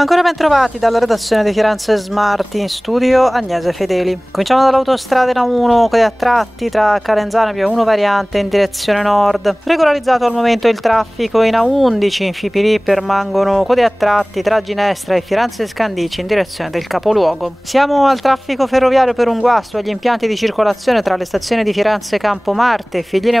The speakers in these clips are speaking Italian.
Ancora ben trovati dalla redazione di Firenze Smart in studio Agnese Fedeli. Cominciamo dall'autostrada in A1 con gli attratti tra Calenzano e via 1 variante in direzione nord. Regolarizzato al momento il traffico in A11, in Fipili permangono code a tratti tra Ginestra e Firenze Scandici in direzione del capoluogo. Siamo al traffico ferroviario per un guasto agli impianti di circolazione tra le stazioni di Firenze Campomarte e Figline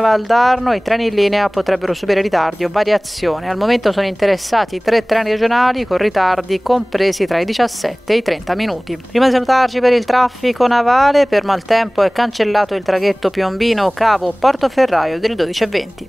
Valdarno. I treni in linea potrebbero subire ritardi o variazioni. Al momento sono interessati tre treni regionali con ritardi ritardi compresi tra i 17 e i 30 minuti. Prima di salutarci per il traffico navale, per maltempo è cancellato il traghetto Piombino Cavo Portoferraio delle 12.20.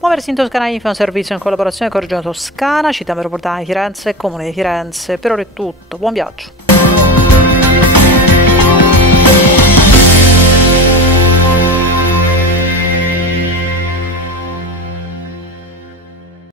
Muoversi in Toscana Info è un servizio in collaborazione con Regione Toscana, Città Metropolitana di Firenze e Comune di Firenze. Per ora è tutto, buon viaggio!